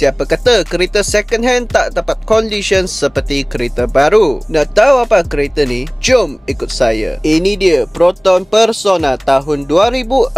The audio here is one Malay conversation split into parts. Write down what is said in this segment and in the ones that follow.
siapa kata kereta second hand tak dapat condition seperti kereta baru? Nak tahu apa kereta ni? Jom ikut saya. Ini dia Proton Persona tahun 2016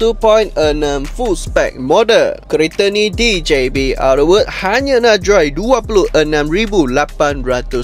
1.6 full spec model. Kereta ni di JB Autoworld hanya nak jual 26,800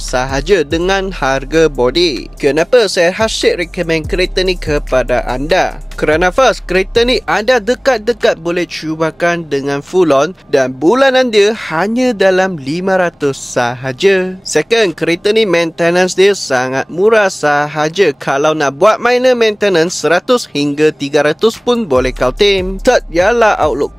sahaja dengan harga body. Kenapa saya hasil recommend kereta ni kepada anda? Kerana first, kereta ni anda dekat-dekat boleh cubakan dengan full on dan bulanan dia hanya dalam 500 sahaja. Second, kereta ni maintenance dia sangat murah sahaja. Kalau nak buat minor maintenance 100 hingga 300 pun boleh kau tim. Third, ialah outlook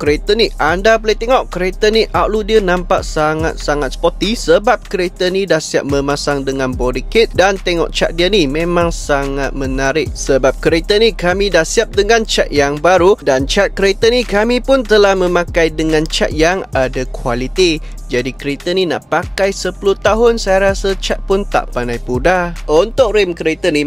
kereta ni. Anda boleh tengok kereta ni outlook dia nampak sangat-sangat sporty sebab kereta ni dah siap memasang dengan body kit dan tengok cat dia ni memang sangat menarik sebab kereta ni kami dah siap dengan cat yang baru dan cat kereta ni kami pun telah memakai dengan cat yang ada kualiti. Jadi kereta ni nak pakai 10 tahun saya rasa cat pun tak pandai pudar. Untuk rim kereta ni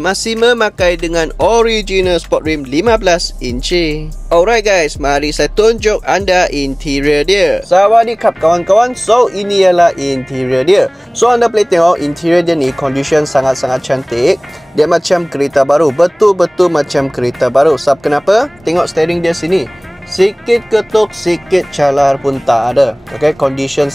masih memakai dengan original sport rim 15 inci. Alright guys, mari saya tunjuk anda interior dia. Sawadikap kawan-kawan, so ini ialah interior dia. So anda boleh tengok interior dia ni condition sangat-sangat cantik. Dia macam kereta baru, betul-betul macam kereta baru. Sebab kenapa? Tengok steering dia sini. Sikit ketuk, sikit calar pun tak ada. Okay, condition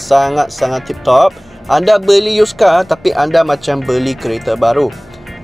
sangat-sangat tip top. Anda beli used car tapi anda macam beli kereta baru.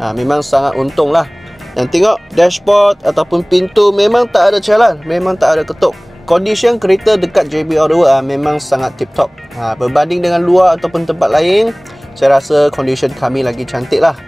Ha, memang sangat untung lah. Dan tengok dashboard ataupun pintu memang tak ada calar. Memang tak ada ketuk. Condition kereta dekat JB Auto ha, memang sangat tip top. Ha, berbanding dengan luar ataupun tempat lain, saya rasa condition kami lagi cantik lah.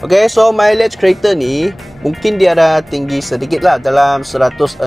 Okay, so mileage kereta ni mungkin dia ada tinggi sedikit lah dalam 160,000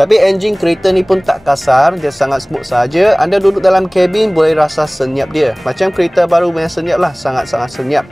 tapi engine kereta ni pun tak kasar dia sangat smooth saja anda duduk dalam kabin boleh rasa senyap dia macam kereta baru punya senyap lah sangat-sangat senyap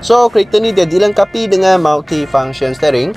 so kereta ni dia dilengkapi dengan multi-function steering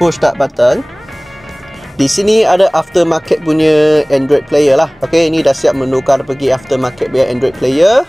push start button di sini ada aftermarket punya Android player lah. Ok ini dah siap menukar pergi aftermarket punya Android player.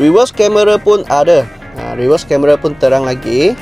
Reverse camera pun ada. Ha, reverse camera pun terang lagi.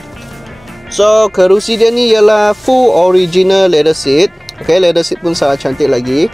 So kerusi dia ni ialah full original leather seat. Ok leather seat pun sangat cantik lagi.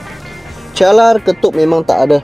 Calar ketuk memang tak ada.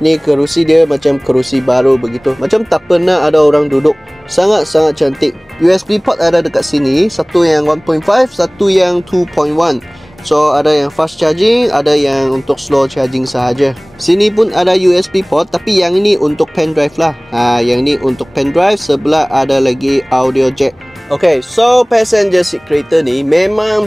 Ni kerusi dia macam kerusi baru begitu. Macam tak pernah ada orang duduk. Sangat-sangat cantik. USB port ada dekat sini. Satu yang 1.5 satu yang 2.1 So ada yang fast charging, ada yang untuk slow charging sahaja. Sini pun ada USB port tapi yang ini untuk pen drive lah. Ha, yang ini untuk pen drive, sebelah ada lagi audio jack. Okay, so passenger seat kereta ni memang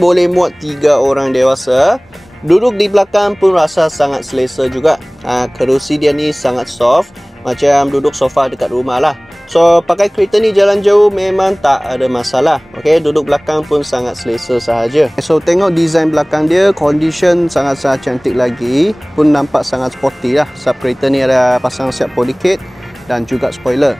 boleh muat tiga orang dewasa. Duduk di belakang pun rasa sangat selesa juga. Ha, kerusi dia ni sangat soft, macam duduk sofa dekat rumah lah. So pakai kereta ni jalan jauh memang tak ada masalah. Okay duduk belakang pun sangat selesa sahaja. So tengok design belakang dia Condition sangat-sangat cantik lagi. Pun nampak sangat sporty lah. Sebab kereta ni ada pasang siap body kit Dan juga spoiler.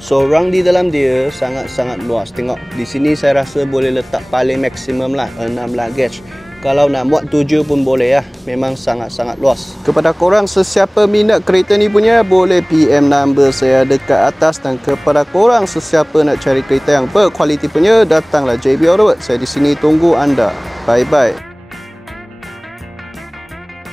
So rang di dalam dia sangat-sangat luas. Tengok di sini saya rasa boleh letak paling maksimum lah 6 luggage kalau nak muat tujuh pun boleh ya. Memang sangat-sangat luas. Kepada korang sesiapa minat kereta ni punya boleh PM number saya dekat atas dan kepada korang sesiapa nak cari kereta yang berkualiti punya datanglah JB Auto Saya di sini tunggu anda. Bye bye.